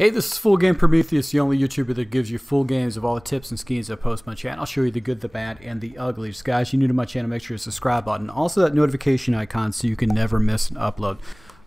Hey, this is Full Game Prometheus, the only YouTuber that gives you full games of all the tips and schemes I post on my channel. I'll show you the good, the bad, and the ugly. Just guys, you're new to my channel, make sure you subscribe button. Also that notification icon so you can never miss an upload.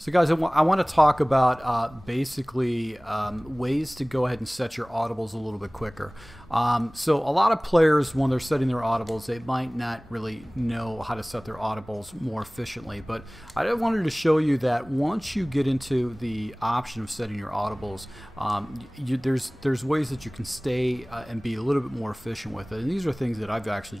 So guys, I, want to talk about uh, basically um, ways to go ahead and set your audibles a little bit quicker. Um, so a lot of players, when they're setting their audibles, they might not really know how to set their audibles more efficiently. But I wanted to show you that once you get into the option of setting your audibles, um, you, there's there's ways that you can stay uh, and be a little bit more efficient with it. And these are things that I've actually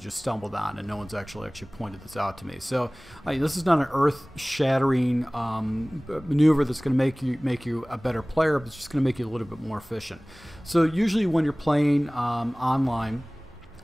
just stumbled on, and no one's actually actually pointed this out to me. So I mean, this is not an earth-shattering um, maneuver that's going to make you make you a better player, but it's just going to make you a little bit more efficient. So usually when you're playing um, online,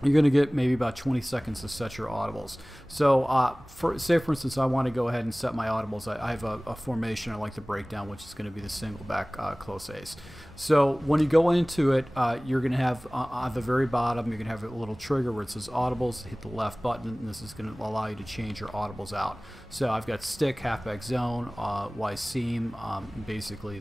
you're going to get maybe about 20 seconds to set your audibles. So, uh, for, say for instance, I want to go ahead and set my audibles. I, I have a, a, formation I like to break down, which is going to be the single back uh, close ace. So when you go into it, uh, you're going to have uh, on the very bottom, you're going to have a little trigger where it says audibles. Hit the left button, and this is going to allow you to change your audibles out. So I've got stick, halfback zone, uh, Y seam, um, basically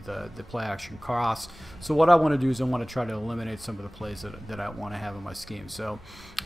the, the play action cross. So what I want to do is I want to try to eliminate some of the plays that, that I want to have in my scheme. So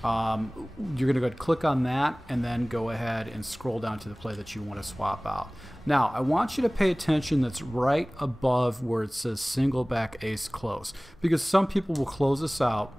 um, you're going to go ahead click on that and then go ahead and scroll down to the play that you want to swap out. Now, I want you to pay attention that's right above where it says single back ace close because some people will close this out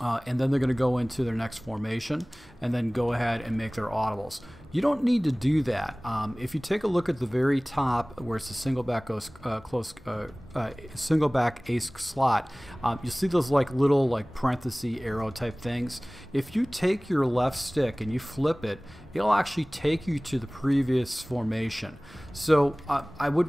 uh, and then they're going to go into their next formation and then go ahead and make their audibles. You don't need to do that. Um, if you take a look at the very top where it's a single back uh, close uh, uh, single back ace slot, um, you see those like little like parenthesis arrow type things. If you take your left stick and you flip it, it'll actually take you to the previous formation. So uh, I would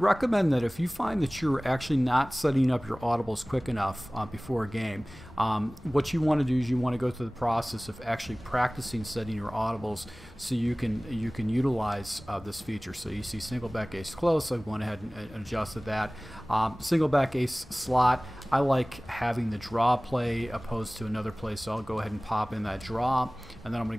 recommend that if you find that you're actually not setting up your audibles quick enough uh, before a game, um, what you want to do is you want to go through the process of actually practicing setting your audibles so you can you can utilize uh, this feature. So you see single back ace close, I went ahead and, adjusted that. Um, single back ace slot, I like having the draw play opposed to another play, so I'll go ahead and pop in that draw, and then I'm going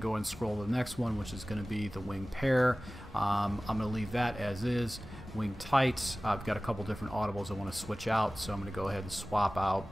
to go and scroll to the next one, which is going to be the wing pair. Um, I'm going to leave that as is. Wing tight, I've got a couple different audibles I want to switch out, so I'm going to go ahead and swap out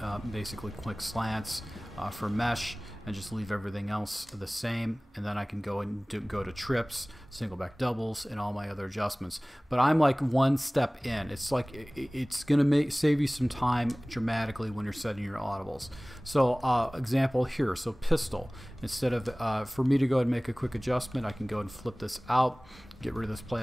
uh, basically quick slants uh, for mesh and just leave everything else the same. And then I can go and do, go to trips single back doubles and all my other adjustments. But I'm like one step in. It's like it, it's gonna make save you some time dramatically when you're setting your audibles. So uh, example here. So pistol. Instead of uh, for me to go and make a quick adjustment I can go and flip this out get rid of this play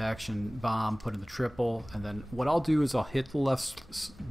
action bomb put in the triple and then what I'll do is I'll hit the left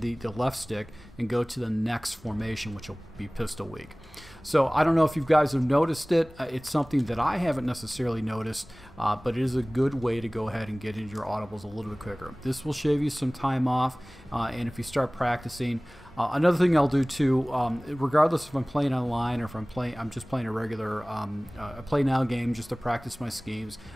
the, the left stick and go to the next formation which will be pistol weak so I don't know if you guys have noticed it. Uh, it's something that I haven't necessarily noticed, uh, but it is a good way to go ahead and get into your audibles a little bit quicker. This will shave you some time off, uh, and if you start practicing, uh, another thing I'll do too, um, regardless if I'm playing online or if I'm playing, I'm just playing a regular um, uh, play now game just to practice my schemes.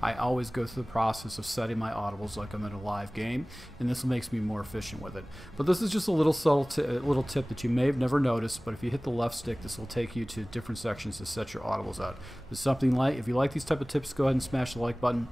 I always go through the process of setting my audibles like I'm in a live game, and this makes me more efficient with it. But this is just a little subtle little tip that you may have never noticed. But if you hit the left stick, this will take you to different sections to set your audibles out. If something like if you like these type of tips, go ahead and smash the like button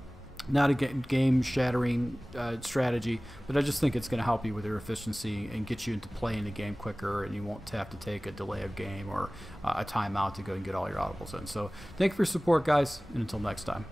not a game shattering uh, strategy, but I just think it's going to help you with your efficiency and get you into playing the game quicker, and you won't have to take a delay of game or uh, a timeout to go and get all your audibles in. So, thank you for your support, guys, and until next time.